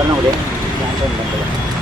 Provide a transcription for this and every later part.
பண்ண முடியும்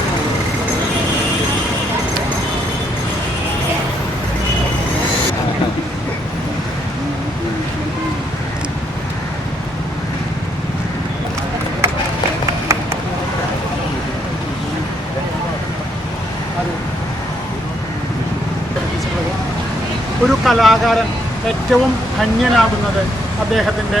ഒരു കലാകാരൻ ഏറ്റവും ധന്യനാകുന്നത് അദ്ദേഹത്തിന്റെ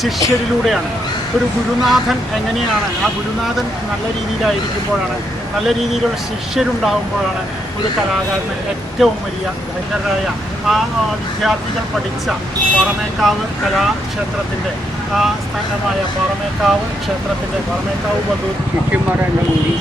ശിഷ്യരിലൂടെയാണ്. ഒരു ഗുരുനാഥൻ എങ്ങനെയാണ് ആ ഗുരുനാഥൻ നല്ല രീതിയിലായിരിക്കുമ്പോഴാണ് നല്ല രീതിയിലുള്ള ശിഷ്യരുണ്ടാകുമ്പോഴാണ് ഒരു കലാകാരന് ഏറ്റവും വലിയ ധന്യരായ ആ വിദ്യാർത്ഥികൾ പഠിച്ച പാറമേക്കാവ് കലാക്ഷേത്രത്തിന്റെ ആ സ്ഥലമായ പാറമേക്കാവ് ക്ഷേത്രത്തിന്റെ പാറമേക്കാവ് ബന്ധു ശിഷ്യന്മാരെല്ലാം കൂടി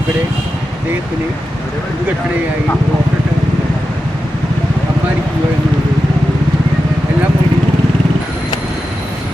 ഇവിടെ അദ്ദേഹത്തിന് ദക്ഷിണയായി സമ്മാനിക്കുക എന്നുള്ളത്. എല്ലാം കൂടി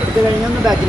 എടുത്തു കഴിഞ്ഞൊന്ന് ബാക്കിൽ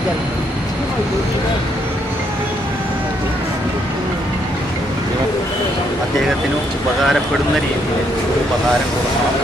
അദ്ദേഹത്തിന് ഉപകാരപ്പെടുന്ന രീതിയിൽ ഒരു ഉപകാരം കൊടുക്കണം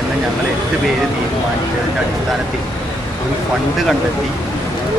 എന്ന് ഞങ്ങൾ എട്ട് പേര് തീരുമാനിച്ചതിന്റെ അടിസ്ഥാനത്തിൽ ഒരു ഫണ്ട് കണ്ടെത്തി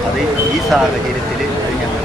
അത് ഈ സാഹചര്യത്തിൽ അത് ഞങ്ങൾ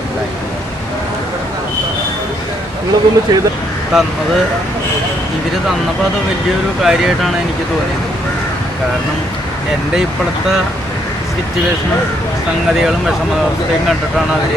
ഉണ്ടായി നിങ്ങളതൊന്ന് ചെയ്ത് തന്നത് ഇവർ തന്നപ്പോൾ അത് വലിയൊരു കാര്യമായിട്ടാണ് എനിക്ക് തോന്നിയത്. കാരണം എന്റെ ഇപ്പോഴത്തെ സിറ്റുവേഷനും സംഗതികളും വിഷമാവസ്ഥയും കണ്ടിട്ടാണ് അവർ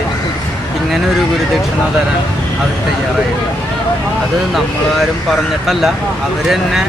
ഇങ്ങനെ ഒരു ഗുരുദക്ഷിണ തരാൻ അവർ തയ്യാറായത് അത് നമ്മളാരും പറഞ്ഞിട്ടല്ല. അവർ തന്നെ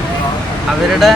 അവരുടെ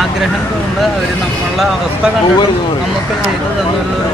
ആഗ്രഹം കൊണ്ട് അവർ നമ്മളുടെ അവസ്ഥ കണ്ടിട്ട് നമുക്ക് ചെയ്തു തന്നുള്ളൊരു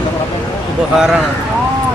ഉപഹാരമാണ്.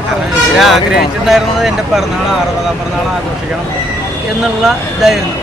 കാരണം ഇവരാഗ്രഹിച്ചിട്ടുണ്ടായിരുന്നത് എന്റെ പിറന്നാൾ അറുപതാം പിറന്നാൾ ആഘോഷിക്കണം എന്നുള്ള ഇതായിരുന്നു.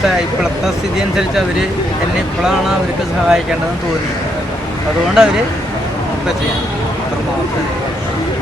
പക്ഷേ ഇപ്പോഴത്തെ സ്ഥിതി അനുസരിച്ച് അവർ എന്നെ ഇപ്പോഴാണ് അവർക്ക് സഹായിക്കേണ്ടതെന്ന് തോന്നി. അതുകൊണ്ട് അവർ ഒക്കെ ചെയ്യാം. അത്ര മാത്രമേ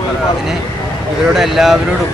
പറയാം. അതിന് ഇവരോട് എല്ലാവരോടും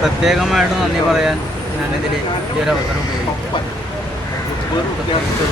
പ്രത്യേകമായിട്ട് നന്ദി പറയാൻ ഞാനിതിൽ ഈ ഒരു അവസരം ഉപയോഗിക്കും.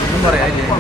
ഒന്നും പറയാനില്ല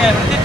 എനിക്ക്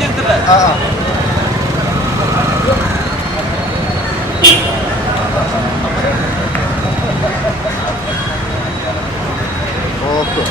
ഓക്കെ